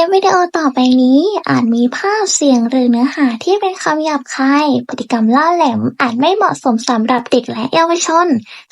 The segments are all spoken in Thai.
ลิปวิดีโอต่อไปนี้ อาจมีภาพเสียงหรือเนื้อหาที่เป็นคำหยาบคาย พฤติกรรมล่าแหลมอาจไม่เหมาะสมสำหรับเด็กและเยาวชน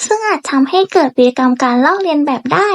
ซึ่งอาจทำให้เกิดพฤติกรรมการลอกเลียนแบบได้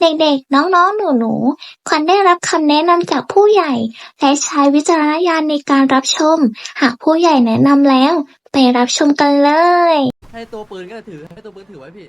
เด็กๆ น้องๆ หนูๆ ควรได้รับคำแนะนำจากผู้ใหญ่ และใช้วิจารณญาณในการรับชม หากผู้ใหญ่แนะนำแล้ว ไปรับชมกันเลย ให้ตัวปืนก็ถือให้ตัวปืนถือไว้พี่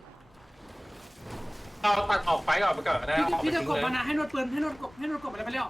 เราตัดออกไฟก่อนไปก่อนก็ได้พี่เอาออกไปพี่จะทิ้งกบเลมันยนะให้นวดปืนให้นวดกบให้นวดกบอะไรไปแล้ว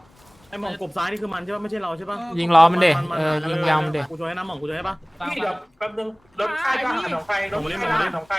ไอหมองกบซ้ายนี่คือมันใช่ป่ะไม่ใช่เราใช่ป่ะเออยิงล้อมันเด็เออยิงยาวมันเด็กูช่วยให้น้ำหมองกูช่วยให้ป่ะ พี่เดี๋ยวแป๊บนึงรถค่ายก็หาหนองไฟรถค่ายก็หาหนองไฟ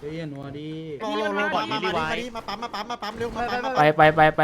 เฮ้ยนัวดีโลโลโลมามามาดิมาปั๊มมาปั๊มมาปั๊มเร็วมาปั๊มมาไปไปไปไป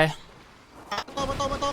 โตมาโตมาโต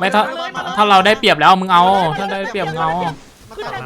ไม่ถ้าถ้าเราได้เปรียบแล้วมึงเอา ถ้าได้เปรียบมึงเอา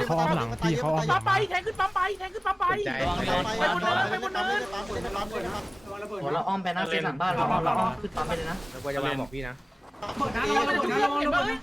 เขาอ้อมหลังพี่เขาอ้อมหลัปั๊งมไปแทงขึ้นปั๊มไปแทงขึ้นปั๊มไปไปบนเนินไปบนเนินไปปั๊มไปปั๊มเลยครับระเบิดหัวเราอ้อมไปนะเซนหลังบ้านเราเราอ้อมขึ้นปั๊มไปเลยนะกูจะวางบอกพี่นะระเบิดนะระวังระเบิดนะระวังระเบิดนะ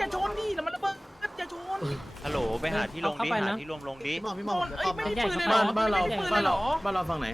จะชนดิแล้วมันระเบิดจะชนฮัลโหลไปหาที่ลงดิหาที่ลงลงดิพี่มองพี่มโดองนเอ้ยไม่ได้ปืนเลยเหรบ้าอนบ้านเราไม่ได้ปืนเลบ้านยเหรเราอบ้านเราฝั่งไหน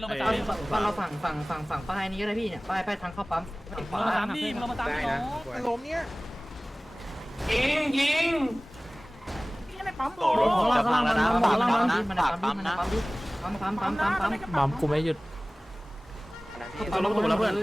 เรามาไอ้ตามดิบ้านเราฝั่งฝั่งฝั่งฝั่งป้ายนี้ก็ได้พี่เนี่ยป้ายป้ายทางเข้าปั๊มขวาเรามาตามดิเรามาตามดิน้องล้มเนี่ย ยิงยิงนี่อะไรปั๊มโหลรถผมจะพังแล้วนะปั๊ปามกปั๊ปั๊มมนะมันปากปั๊ปั๊มมนะนะปั๊มปั๊มปั๊มปั๊มปั๊มบัมกูไม่หยุดตัวรถตัวแล้วเพื่อน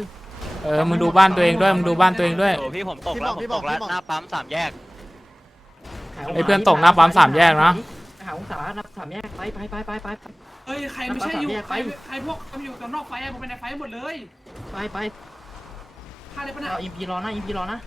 เออมึงดูบ้านตัวเองด้วยมึงดูบ้านตัวเองด้วยโหลพี่ผมตกแล้วผมตกแล้วหน้าปั๊มสามแยกไอ้เพื่อนตกหน้าปั๊มสามแยกนะหาองศานับสามแยกไปไปไปไปไปเฮ้ยใครไม่ใช่อยู่ใครใครพวกอยู่ตอนนอกไฟผมไปในไฟหมดเลย ไปไปฆ่าได้ปะเนี่ยเอาอิมพีรอนะอิมพีรอนะ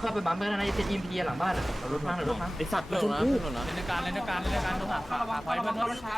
เข้าไปปั๊มไปนะเป็นอิมพีหลังบ้านรถพังรถพังไอสัตว์ชนกูเล่นในการเล่นในการเล่นในการต้องหาระวังไฟระวัเพื่องนระวังช้า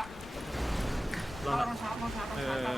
ระวังช้าระวังช้าระวังเอช้า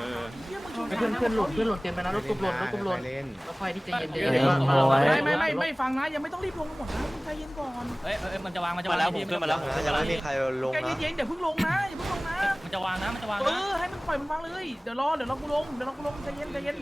อเพื่อนเพื่อนหล่นเพื่อนหล่นเต็มไปนะรถกุบหล่นรถกุบหล่นรถไฟที่ใจเย็นใจเอเย็นอโอ้ยไม่ไม่ไม่ไม่ฟังนะยังไม่ต้องรีบลงหมดนะใจเย็นก่อนเอ้ยมันจะวางมันจะวางมาแล้วผมขึ้นมาแล้วผมขึ้นมาแล้วมีใครลงใจนะเย็นๆเดี๋ยวเพิ่งลงนะอย่าเพิ่งลงนะมันจะวางนะมันจะวางเออให้มันปล่อยมันวางเลยเดี๋ยวรอเดี๋ยวเรากูลงเดี๋ยวเรากูลงใจเย็นใจเย็น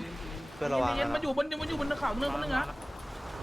เพื่อใจระวังเย็นมันอยู่บนมันอยู่บนเขาเนินคนนึงอะ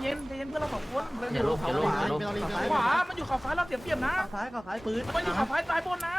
เย็นใจเย็นเพื่อนเราสองคนอย่าลงอย่าลงอย่าลงขวามันอยู่เขาฟ้าเราเสียเปรียบนะซ้ายกับซ้ายปืนมันอยู่เขาฟ้าซ้ายบนนะ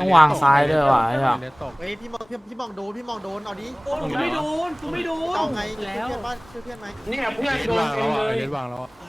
ต้องวางซ้ายด้วยว่ะไอ้เหี้ยเฮ้ยพี่มองพี่มองโดนพี่มองโดนเอาดิโอ้กูไม่โดนกูไม่โดนเอาไงแล้วเพื่อนบ้านช่วยเพื่อนไหมเนี่ยเพื่อนโดนเองเลย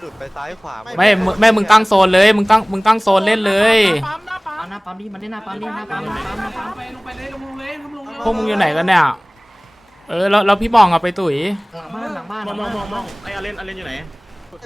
หลุดไปซ้ายขวาไม่มึงไม่มึงตั้งโซนเลยมึงตั้งมึงตั้งโซนเล่นเลยปั๊มหน้าปั๊มหน้าปั๊มดิมันได้หน้าปั๊มดิหน้าปั๊มหน้าปั๊มหน้าปั๊มไปลงไปเลยลงเลยลงลงเลยพวกมึงอยู่ไหนกันเนี่ย เออแล้วแล้วพี่บองอะไปตุ๋ยหลังบ้านหลังบ้านมองมองมองมองไออาเลนอาเลนอยู่ไหน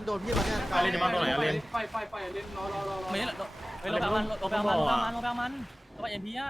โดนพี่มาเนี่ยอาเลนจะมาตรงไหนอาเลนไปไปไปเล่นรอรอรอไม่เราเฮ้ยเราแปลมันเราแปลมันเราแปลมันเราแปลมันเราเอ็มพีอะ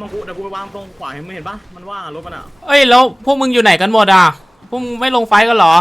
มองกูเดี๋ยวกูไปวางตรงขวาเห็นมึงเห็นปะมันว่างรถมันอะเอ้ยแล้วพวกมึงอยู่ไหนกันหมดอะพวกมึงไม่ลงไฟกันเหรอ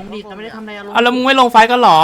ลงดิจะไม่ได้ทำอะไรอะแล้วมึงไม่ลงไฟกันเหรอ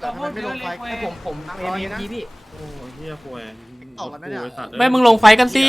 แต่พวกเยอะเลยเว้ยผมผมรออีกทีพี่โอ้ยเฮียป่วยไม่มึงลงไฟกันสิ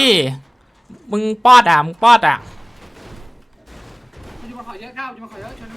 มึงปอดอะมึงปอดอะมันอยู่บน เขาเยอะก้าวอยู่บนเขาเยอะชน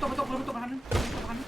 ตกไปตกไปตกไปทันตกไปทัน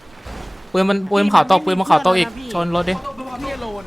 ปืนมันปืนมันเขาตกปืนมันเขาตกอีกชนรถดิตกไปตกนี่โลน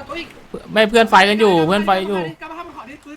ตกอีกไม่เพื่อนไฟกันอยู่เพื่อนไฟอยู่กลับมาทำเขาดิปืน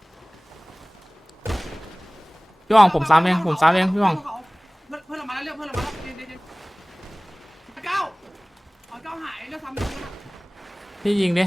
พี่หว่องผมซ้ำเองผมซ้ำเองพี่หว่องเพื่อนเพื่อนเรามาแล้วเรียกเพื่อนเรามาแล้วเดี๋ยวเดี๋ยวเดี๋ยวก้าวเอาก้าวหายแล้วทำอะไรกันอะพี่ยิงดิ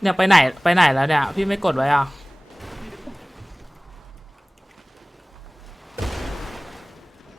เนี่ยไปไหนไปไหนแล้วเนี่ยพี่ไม่กดไว้อะ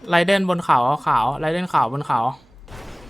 ไรเดนบนเขาขาวไรเดนขาวบนเขา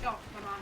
เดี๋ยวมันมา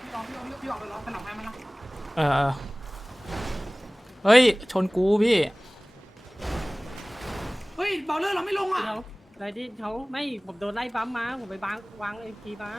พี่ลองพี่ลองพี่ลองไปลองไปหลังให้มันนะเออเออเฮ้ย ชนกูพี่ เฮ้ยเบลเลอร์เราไม่ลงอะเขาอะไรที่เขาไม่ผมโดนไล่ปั๊มมา ผมไปบางวางเอ็มพีมา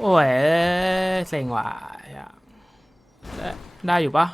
โอ้ยเซ็งว่ะอะได้ได้อยู่ปะ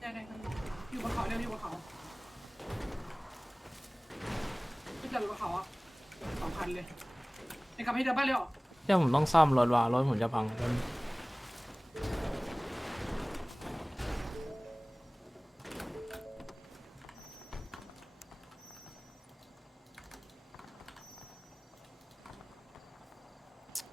ได้ได้ได้อยู่บนเขาเร็วอยู่บนเขาพี่จะอยู่บนเขาอะสองพันเลยไอ้กลับให้เดินบ้านเร็วเดี๋ยวผมต้องซ่อมรถว่ะรถผมจะพัง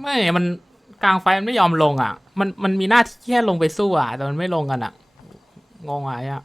ไม่มันกลางไฟมันไม่ยอมลงอะ มันมันมีหน้าที่แค่ลงไปสู้อะ แต่มันไม่ลงกันอะ งงไงอะ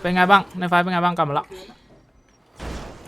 เป็นไงบ้างในไฟเป็นไงบ้างกลับมาละ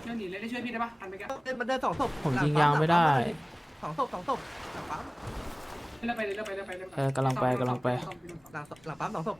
ช่วยหนีเลยได้ช่วยพี่ได้ปะอันไปกันมันเดิสองศพผมยิงยางไม่ได้สองศพสองศพหลังปั๊มเรื่อไปเรื่อไปเรื่อไปเรื่อไปเออกำลังไปกำลังไปหลังปั๊มสองศพ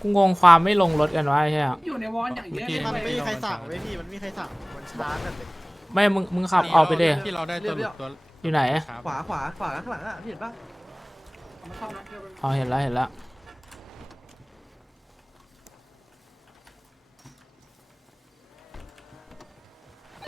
กูงงความไม่ลงรถกันวะไอ้เหี้ยอยู่ในวอนอย่างเยอะมันเลไม่ยมีใครสั่งเว้ยพี่ มันไม่มีใครสั่งมันช้ากันเลยไม่มึงมึงขับออกไปดิที่เราได้ตัวตัวอยู่ไหนขวาขวาขวาข้างหลังอะพี่เห็นปะมาเข้านะอ๋อเห็นแล้วเห็นแล้ว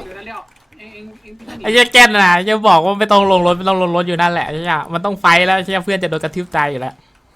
เดี๋ยวนั้นเลี้ยวเองเองเองพี่หนีไอ้เหี้ยแก้นนะจะบอกว่าไม่ต้องลงรถไม่ต้องลงรถอยู่นั่นแหละไอ้เหี้ยมันต้องไฟท์แล้วไอ้เหี้ยเพื่อนจะโดนกระทืบตายอยู่แล้ว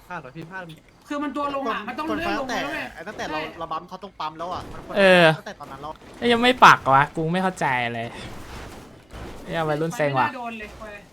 พลาดหรอพี่พลาด คือมันตัวลงอะ มันต้องคนเลื่อฟ้านลตั้งงแต่แล้วเว้ยตั้งแต่เราเราบัมเขาตรงปั๊มแล้วอะมันคนเออ ตั้งแต่ตอนนั้นเราไอ้ยังไม่ปักวะกูไม่เข้าใจเลยไอ้เหี้ยวัยรุ่นเซ็งว่ะ ไม่น่าโดนเลยไปไ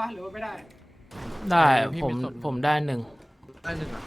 ปะหรือว่าไม่ได้ได้ผมผมได้หนึ่งได้หนึ่งอะ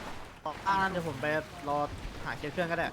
อ่าเดี๋ยวผมไปรอหาเคสเพื่อนก็ได้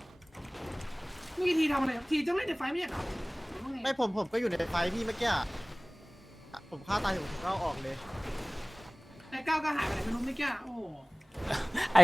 เมื่อกี้ทีทำอะไรทีต้องเล่นในไฟไม่ใช่เหรอไม่ผมผมก็อยู่ในไฟพี่เมื่อกี้อะผมฆ่าตายอยู่ผมก็เอาออกเลยในก้าวก็หายไปไหนไม่รู้ไม่แก้โอ้ไอ้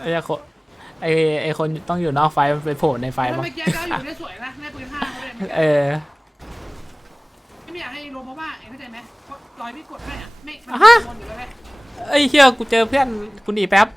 ไอ้คนไอ้ไอ้คนต้องอยู่นอกไฟมันไปโผล่ในไฟแล้วมั้งไม่แก้ก้าวอยู่ได้สวยนะแม่ปืนห้าเขาเลยเออ ไม่อยากให้ลงเพราะว่าเองเข้าใจไหมเพราะรอยพี่กดให้อะไม่มันฮะวนอยู่แล้วไงไอ้เฮียกูเจอเพื่อนกูหนีแป๊บ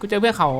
กูเจอเพื่อนเขา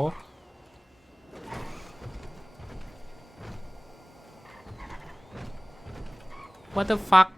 What the fuck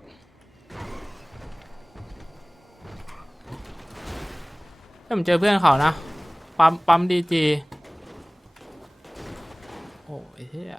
เฮ้ยผมเจอเพื่อนเขานะ ปั๊ม ปั๊มดีจี โอ้ยเฮีย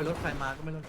ยรถใครมาก็ไม่รู้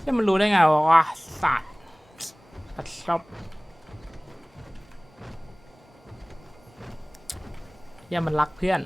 เฮ้ยมันรู้ได้ไงวะว่าสัตว์ตัดชอบเฮียมันรักเพื่อน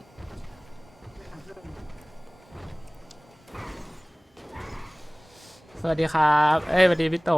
สวัสดีครับ เอ้ยสวัสดีพี่โต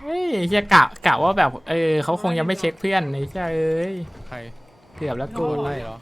เฮ้ยเฮียกะกะว่าแบบเออเขาคงยังไม่เช็คเพื่อนไอ้เหี้ยเอ้ยใครเกือบแล้วกู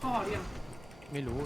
ข้อเรียงไม่รู้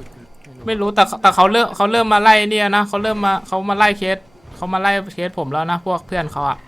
ไม่รู้แต่แต่เขาเริ่มเขาเริ่มมาไล่เนี่ยนะเขาเริ่มมาเขามาไล่เคสเขามาไล่เคสผมแล้วนะพวกเพื่อนเขาอะ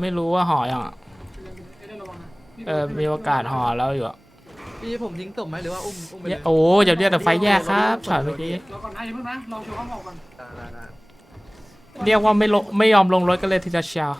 ไม่รู้ว่าห่อยังอะเออมีโอกาสห่อแล้วอยู่อะพี่ผมทิ้งศพไหมหรือว่าอุ้มอุ้มไปเลเนี่ยยโอ้อย่าเรียกแต่ไฟแยกครับช็อตเมื่อกี้เราก่อนนะอย่าเพิ่งนะลองโชว์ข้อมูลก่อนได้ได้เรียกว่าไม่ลงไม่ยอมลงรถกันเลยทีเดียวเชียว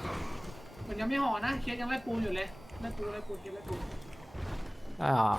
มันยังไม่ห่อนะ เคสยังไล่ปูนอยู่เลยไล่ปูนไล่ปูนเคสไล่ปูนได้เหรอ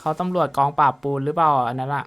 เขาตำรวจกองปราบปูนหรือเปล่าอันนั้นอะ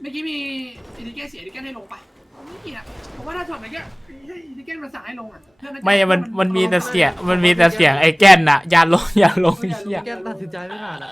เมื่อกี้มีอินดิเกตเสียอินดิเกตให้ลงไปไม่มีอะผมว่าถ้าช็อตเมื่อกี้อินดิเกตมันสั่งให้ลงอะไม่ มัน มันมีแต่เสียง มันมีแต่เสียงไอ้แก่นอะอย่าลง อย่าลงไอ้เหี้ยแก้มตัดสินใจไม่ผ่านอะ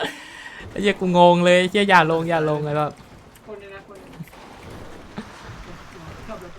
ไอ้เหี้ยกูงงเลยไอ้เหี้ยอย่าลง อย่าลงไอ้แบบคนนึงนะคนนึงชอบเลย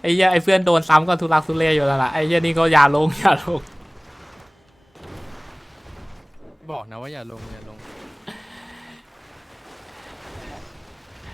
ไอ้เหี้ยไอ้เพื่อนโดนซ้ำก็ทุลักทุเลอยู่แล้วล่ะไอ้เหี้ยนี่ก็อย่าลงอย่าลง บอกนะว่าอย่าลงอย่าลง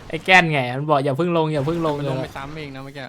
ไอ้แก้นไงมันบอกอย่าเพิ่งลงอย่าเพิ่งลงมันเลลงยไปซ้ำเองนะเมื่อกี้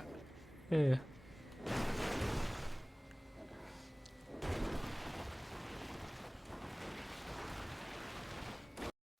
เออ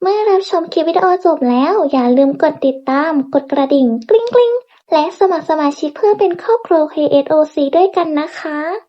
เมื่อรับชมคลิปวิดีโอจบแล้ว อย่าลืมกดติดตาม กดกระดิ่งกริ๊งกริ๊ง และสมัครสมาชิกเพื่อเป็นครอบครัว KSOC ด้วยกันนะคะ